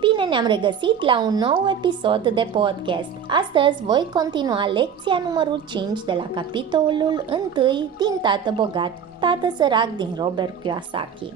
Bine ne-am regăsit la un nou episod de podcast. Astăzi voi continua lecția numărul 5 de la capitolul 1 din Tată Bogat, Tată Sărac din Robert Kiyosaki.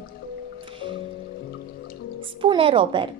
Spune Robert,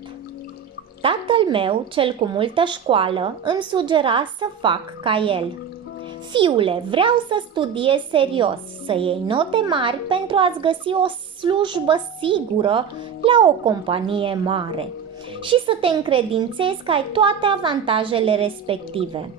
Tatăl meu, cel cu multă școală, îmi sugera să fac ca el. Fiule, vreau să studiezi serios, să iei note mari pentru a-ți găsi o slujbă sigură la o companie mare și să te încredințezi că ai toate avantajele respective.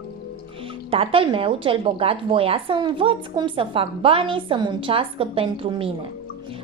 Tatăl meu, cel bogat, voia să învăț cum să fac banii să muncească pentru mine.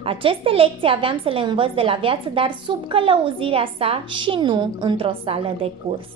Aceste lecții aveam să le învăț de la viață, dar sub călăuzirea sa și nu într-o sală de curs.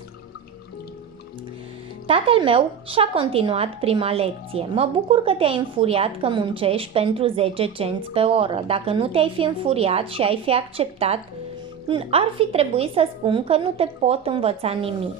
Tatăl meu și-a continuat prima lecție. Mă bucur că te-ai înfuriat că muncești pentru 10 cenți pe oră. Dacă nu te-ai fi înfuriat și ai fi acceptat, ar fi trebuit să spun că nu te pot învăța nimic.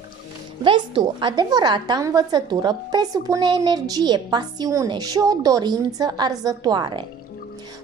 Vezi tu, adevărata învățătură presupune energie, pasiune și o dorință arzătoare.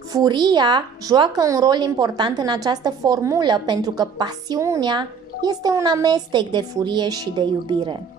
Furia joacă un rol important în această formulă pentru că pasiunea este un amestec de furie și de iubire.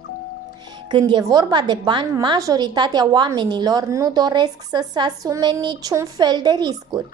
Când e vorba de bani, majoritatea oamenilor nu doresc să se asume niciun fel de riscuri.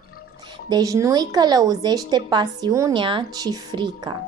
Deci nu-i călăuzește pasiunea, ci frica.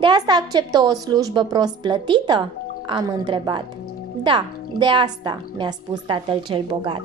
De asta acceptă o slujbă prost plătită? Am întrebat. Da, de asta, mi-a spus tatăl cel bogat.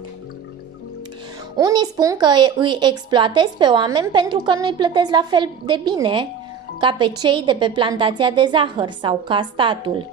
Unii spun că îi exploatez pe oameni pentru că nu-i plătesc la fel de bine ca pe cei de pe plantația de zahăr sau ca statul.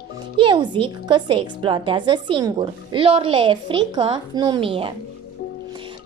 Eu zic că se exploatează singur. Lor le e frică, nu mie.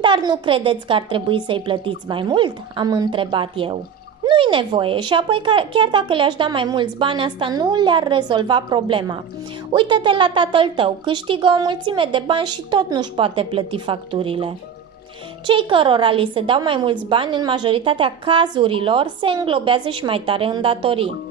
Dar nu credeți că ar trebui să-i plătiți mai mult? Am întrebat eu. Nu-i nevoie și apoi chiar dacă le-aș da mai mulți bani, asta nu le-ar rezolva problema. Uită-te la tatăl tău, câștigă o mulțime de bani și tot nu-și poate plăti facturile. Cei cărora li se dau mai mulți bani, în majoritatea cazurilor, se înglobează și mai tare în datorii.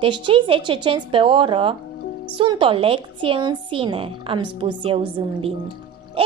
Deci cei 10 cenți pe oră sunt o lecție în sine, am spus eu zâmbind.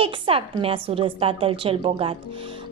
Exact, mi-a surâs tatăl cel bogat.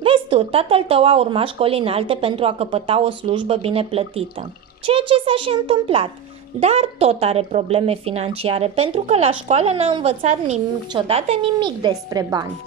Vezi tu, tatăl tău a urmat școli înalte pentru a căpăta o slujbă bine plătită. Ceea ce s-a și întâmplat. Dar tot are probleme financiare pentru că la școală n-a învățat niciodată nimic despre bani.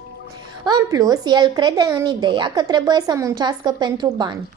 În plus, el crede în ideea că trebuie să muncească pentru bani.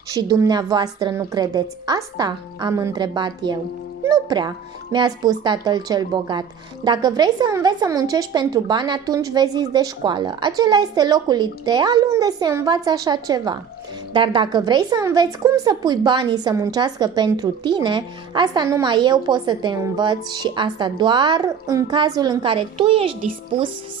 Și dumneavoastră nu credeți asta? am întrebat eu. Nu prea, mi-a spus tatăl cel bogat. Dacă vrei să înveți să muncești pentru bani, atunci vezi de școală. Acela este locul ideal unde se învață așa ceva. Dar dacă vrei să înveți cum să pui banii să muncească pentru tine, asta numai eu pot să te învăț și asta doar în cazul în care tu ești dispus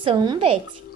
să înveți.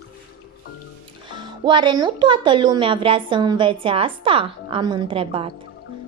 Oare nu toată lumea vrea să învețe asta? Am întrebat.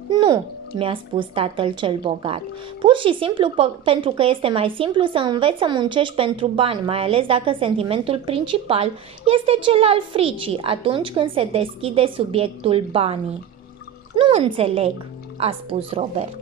Nu, mi-a spus tatăl cel bogat. Pur și simplu pentru că este mai simplu să înveți să muncești pentru bani, mai ales dacă sentimentul principal este cel al fricii atunci când se deschide subiectul banii. Nu înțeleg, a spus Robert.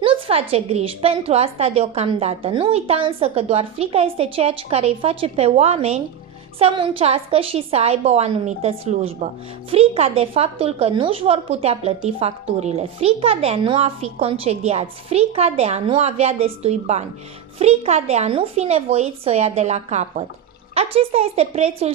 Nu-ți face griji pentru asta deocamdată. Nu uita însă că doar frica este ceea ce care îi face pe oameni să muncească și să aibă o anumită slujbă. Frica de faptul că nu își vor putea plăti facturile, frica de a nu a fi concediați, frica de a nu avea destui bani, frica de a nu fi nevoit să o ia de la capăt. Acesta este prețul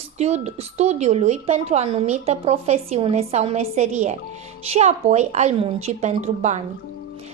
studiului pentru o anumită profesiune sau meserie și apoi al muncii pentru bani.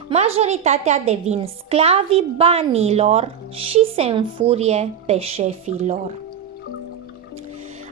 Majoritatea devin sclavii banilor și se înfurie pe șefii lor.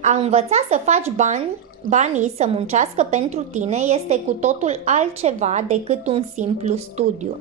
A învăța să faci bani, banii să muncească pentru tine este cu totul altceva decât un simplu studiu.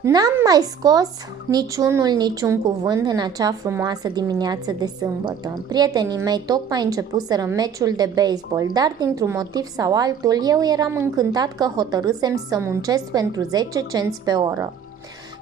N-am mai scos niciunul niciun cuvânt în acea frumoasă dimineață de sâmbătă. Prietenii mei tocmai începuseră meciul de baseball, dar dintr-un motiv sau altul eu eram încântat că hotărâsem să muncesc pentru 10 cenți pe oră.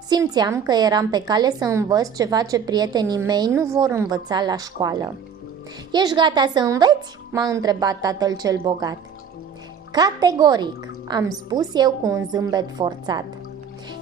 Simțeam că eram pe cale să învăț ceva ce prietenii mei nu vor învăța la școală. Ești gata să înveți?" m-a întrebat tatăl cel bogat. Categoric, am spus eu cu un zâmbet forțat.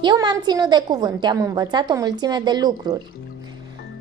Eu m-am ținut de cuvânt, am învățat o mulțime de lucruri,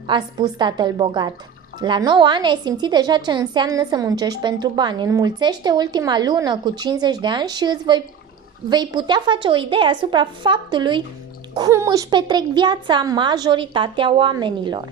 a spus tatăl bogat. La 9 ani ai simțit deja ce înseamnă să muncești pentru bani. Înmulțește ultima lună cu 50 de ani și îți voi, vei putea face o idee asupra faptului cum își petrec viața majoritatea oamenilor.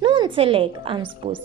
Nu înțeleg, am spus.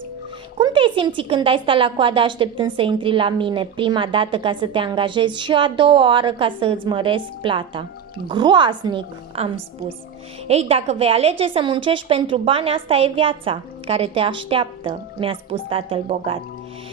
Cum te-ai simțit când ai stat la coadă așteptând să intri la mine prima dată ca să te angajezi și a doua oară ca să îți măresc plata? Groaznic, am spus. Ei, dacă vei alege să muncești pentru bani, asta e viața care te așteaptă, mi-a spus tatăl bogat.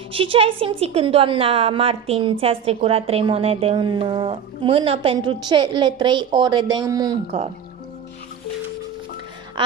Și ce ai simțit când doamna Martin ți-a strecurat trei monede în uh, mână pentru cele trei ore de muncă?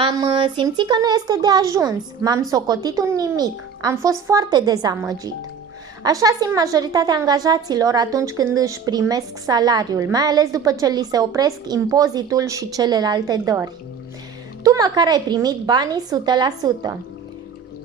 Am uh, simțit că nu este de ajuns, m-am socotit un nimic, am fost foarte dezamăgit. Așa simt majoritatea angajaților atunci când își primesc salariul, mai ales după ce li se opresc impozitul și celelalte dări. Tu măcar ai primit banii 100%.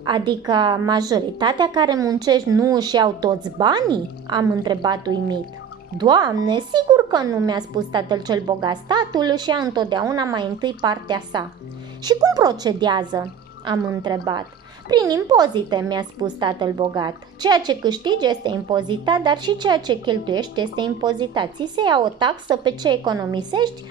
Adică majoritatea care muncești nu își iau toți banii? Am întrebat uimit. Doamne, sigur că nu mi-a spus tatăl cel bogat. Statul își ia întotdeauna mai întâi partea sa. Și cum procedează? Am întrebat. Prin impozite, mi-a spus tatăl bogat. Ceea ce câștigi este impozitat, dar și ceea ce cheltuiești este impozitat. Ți se ia o taxă pe ce economisești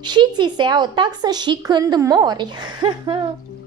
și ți se ia o taxă și când mori.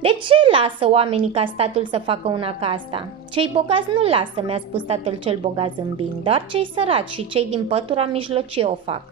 De ce lasă oamenii ca statul să facă una ca asta? Cei bogați nu lasă, mi-a spus tatăl cel bogat zâmbind, doar cei săraci și cei din pătura mijlocie o fac.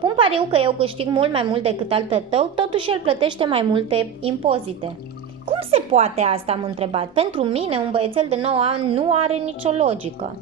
Pun pariu că eu câștig mult mai mult decât al tău, totuși el plătește mai multe impozite. Cum se poate asta, am întrebat. Pentru mine, un băiețel de 9 ani nu are nicio logică.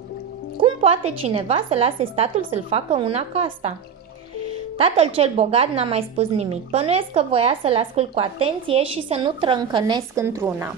Cum poate cineva să lase statul să-l facă una ca asta? Tatăl cel bogat n-a mai spus nimic. Pănuiesc că voia să-l ascult cu atenție și să nu trâncănesc într-una.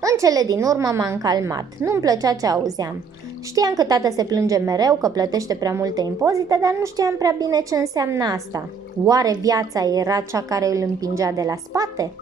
În cele din urmă m-am calmat. Nu-mi plăcea ce auzeam. Știam că tata se plânge mereu că plătește prea multe impozite, dar nu știam prea bine ce înseamnă asta. Oare viața era cea care îl împingea de la spate?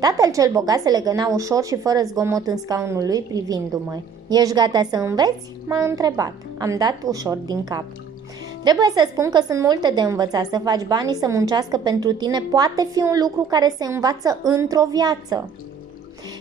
Tatăl cel bogat se legăna ușor și fără zgomot în scaunul lui privindu-mă. Ești gata să înveți? M-a întrebat. Am dat ușor din cap. Trebuie să spun că sunt multe de învățat. Să faci banii să muncească pentru tine poate fi un lucru care se învață într-o viață.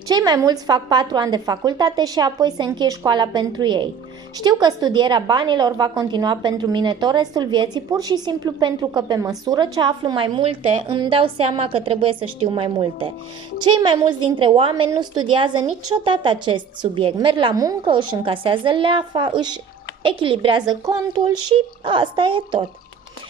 Cei mai mulți fac patru ani de facultate și apoi se încheie școala pentru ei. Știu că studierea banilor va continua pentru mine tot restul vieții, pur și simplu pentru că pe măsură ce aflu mai multe, îmi dau seama că trebuie să știu mai multe. Cei mai mulți dintre oameni nu studiază niciodată acest subiect. Merg la muncă, își încasează leafa, își echilibrează contul și asta e tot.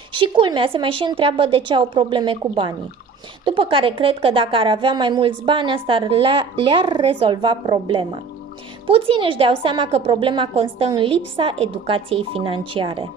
Și culmea se mai și întreabă de ce au probleme cu banii. După care cred că dacă ar avea mai mulți bani, asta le-ar rezolva problema. Puțin își dau seama că problema constă în lipsa educației financiare.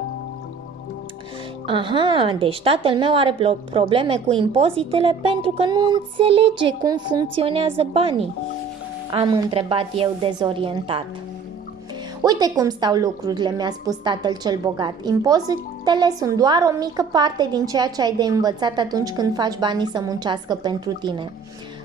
Aha, deci tatăl meu are probleme cu impozitele pentru că nu înțelege cum funcționează banii. Am întrebat eu dezorientat. Uite cum stau lucrurile, mi-a spus tatăl cel bogat. Impozitele sunt doar o mică parte din ceea ce ai de învățat atunci când faci banii să muncească pentru tine.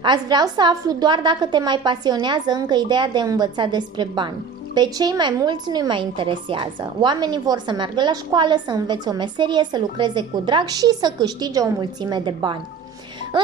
Azi vreau să aflu doar dacă te mai pasionează încă ideea de a învăța despre bani. Pe cei mai mulți nu-i mai interesează. Oamenii vor să meargă la școală, să învețe o meserie, să lucreze cu drag și să câștige o mulțime de bani.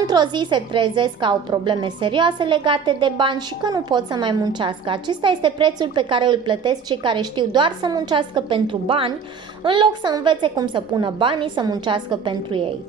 Într-o zi se trezesc că au probleme serioase legate de bani și că nu pot să mai muncească. Acesta este prețul pe care îl plătesc cei care știu doar să muncească pentru bani, în loc să învețe cum să pună banii să muncească pentru ei.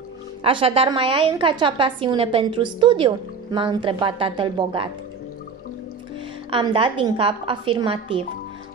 Așadar, mai ai încă acea pasiune pentru studiu? m-a întrebat tatăl bogat. Am dat din cap afirmativ.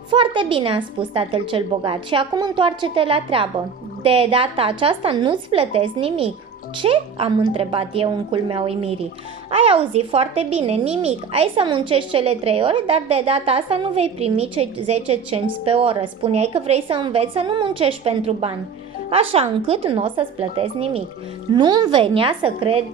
Foarte bine, a spus tatăl cel bogat, și acum întoarce-te la treabă. De data aceasta nu-ți plătesc nimic. Ce? am întrebat eu în culmea uimirii. Ai auzit foarte bine, nimic. Ai să muncești cele trei ore, dar de data asta nu vei primi cei 10 cenți pe oră. Spuneai că vrei să înveți să nu muncești pentru bani. Așa încât nu o să-ți plătesc nimic. Nu-mi venea să cred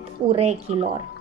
urechilor.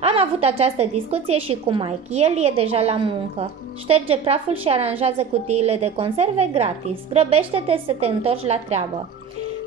Am avut această discuție și cu Mike. El e deja la muncă. Șterge praful și aranjează cutiile de conserve gratis. Grăbește-te să te întorci la treabă.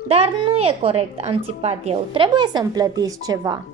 Dar nu e corect, am țipat eu. Trebuie să-mi plătiți ceva.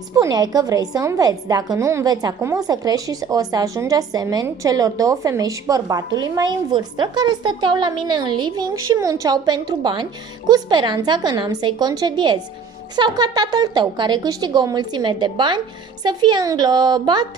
Spuneai că vrei să înveți. Dacă nu înveți acum, o să crești și o să ajungi asemeni celor două femei și bărbatului mai în vârstă care stăteau la mine în living și munceau pentru bani, cu speranța că n-am să-i concediez. Sau ca tatăl tău, care câștigă o mulțime de bani, să fie înglobat,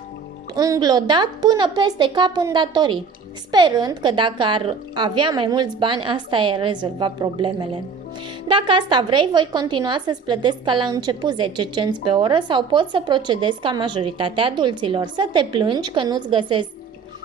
înglodat până peste cap în datorii, sperând că dacă ar avea mai mulți bani, asta e rezolva problemele. Dacă asta vrei, voi continua să-ți plătesc ca la început 10 cenți pe oră sau poți să procedezi ca majoritatea adulților, să te plângi că nu-ți găsesc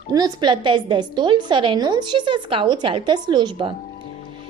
nu-ți plătesc destul, să renunți și să-ți cauți altă slujbă.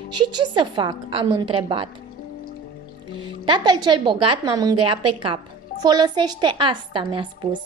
Și ce să fac? am întrebat. Tatăl cel bogat m-a mângâiat pe cap. Folosește asta, mi-a spus.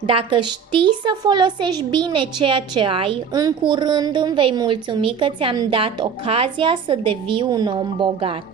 Dacă știi să folosești bine ceea ce ai, în curând îmi vei mulțumi că ți-am dat ocazia să devii un om bogat.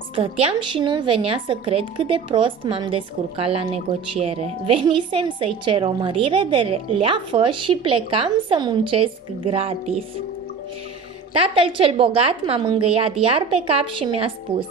Stăteam și nu-mi venea să cred cât de prost m-am descurcat la negociere. Venisem să-i cer o mărire de leafă și plecam să muncesc gratis. Tatăl cel bogat m-a mângâiat iar pe cap și mi-a spus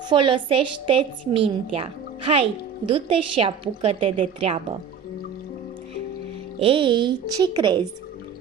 Folosește-ți mintea. Hai, du-te și apucă-te de treabă. Ei, ce crezi?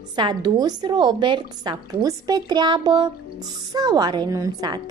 S-a dus Robert, s-a pus pe treabă sau a renunțat?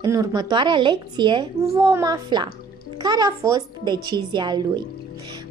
În următoarea lecție vom afla care a fost decizia lui.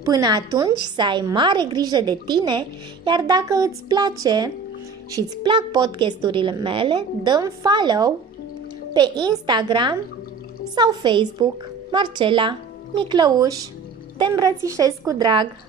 Până atunci să ai mare grijă de tine, iar dacă îți place și îți plac podcasturile mele, dăm follow pe Instagram sau Facebook Marcela Miclăuș. Te îmbrățișez cu drag!